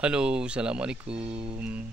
Halo, assalamualaikum.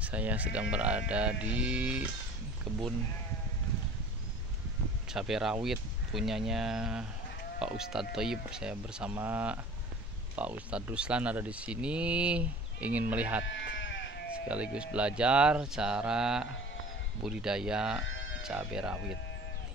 Saya sedang berada di kebun cabai rawit punyanya Pak Ustadz Toyib. Saya bersama Pak Ustadz Ruslan ada di sini ingin melihat sekaligus belajar cara budidaya cabai rawit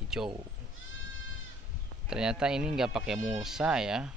hijau. Ternyata ini nggak pakai mulsa ya,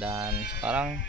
dan sekarang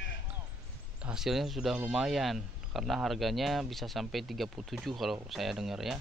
hasilnya sudah lumayan karena harganya bisa sampai 37 kalau saya dengar ya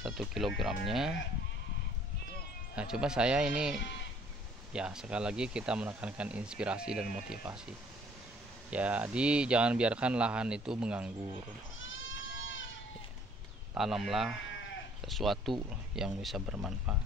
satu kilogramnya. Nah coba saya ini ya sekali lagi kita menekankan inspirasi dan motivasi. Ya di jangan biarkan lahan itu menganggur. Tanamlah sesuatu yang bisa bermanfaat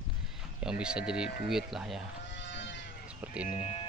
yang bisa jadi duit lah ya seperti ini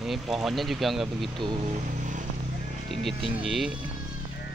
ini pohonnya juga nggak begitu tinggi-tinggi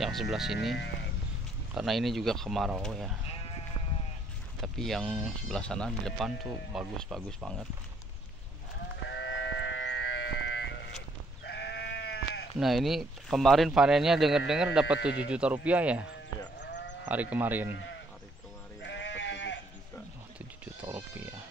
yang sebelah sini. Karena ini juga kemarau ya. Tapi yang sebelah sana di depan tuh bagus-bagus banget. Nah ini kemarin panennya denger-dengar dapat 7 juta rupiah ya? Ya, hari kemarin. Hari kemarin dapat 7 juta. Oh, 7 juta rupiah.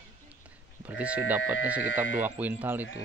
Berarti sudah dapatnya sekitar dua kuintal itu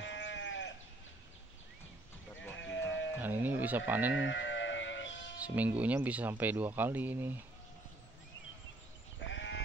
Sekitar dua kuintal. dan ini bisa panen seminggunya bisa sampai dua kali ini.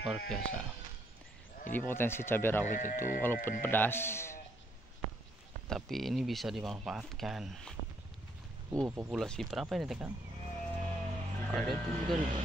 Luar biasa. Jadi potensi cabai rawit itu walaupun pedas tapi ini bisa dimanfaatkan. Uh populasi berapa ini tekan ada tuh tiga ribu.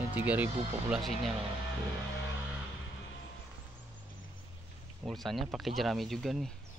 Ini tiga ribu populasinya loh. Tuh. Mulsanya pakai jerami juga nih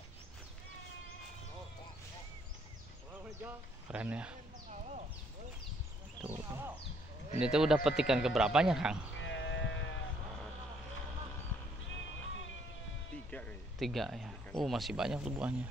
keren ya. Tuh. Ini tuh udah petikan keberapanya kang? Tiga tiga ya. Oh masih banyak tuh buahnya.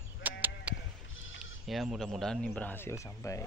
Ya mudah-mudahan ini berhasil sampai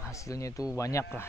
hasilnya itu banyak lah.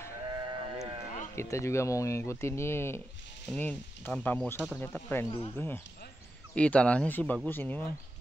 Kita juga mau ngikutin nih ini tanpa musa ternyata keren juga ya. Ih tanahnya sih bagus ini mah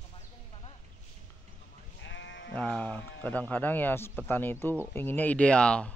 nah kadang-kadang ya petani itu inginnya ideal.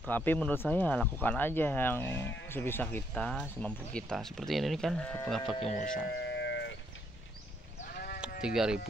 Tapi menurut saya lakukan aja yang sebisa kita semampu kita. Seperti ini kan nggak pakai musa 3000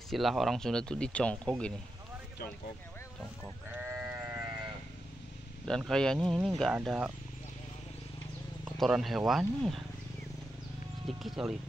istilah orang Sunda tuh dicongkok gini. Congkok. congkok dan kayaknya ini nggak ada kotoran hewannya ya. Sedikit kali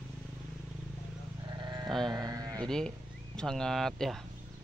Nah, jadi sangat ya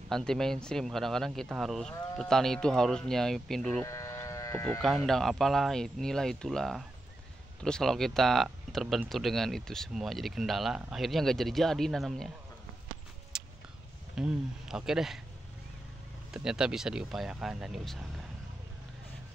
anti mainstream kadang-kadang kita harus petani itu harus nyiapin dulu pupuk kandang apalah inilah itulah terus kalau kita terbentur dengan itu semua jadi kendala akhirnya nggak jadi jadi nanamnya hmm oke deh ternyata bisa diupayakan dan diusahakan.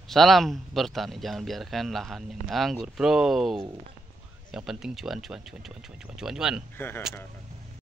Salam bertani, jangan biarkan lahannya nganggur, bro. Yang penting cuan, cuan, cuan, cuan, cuan, cuan, cuan, cuan.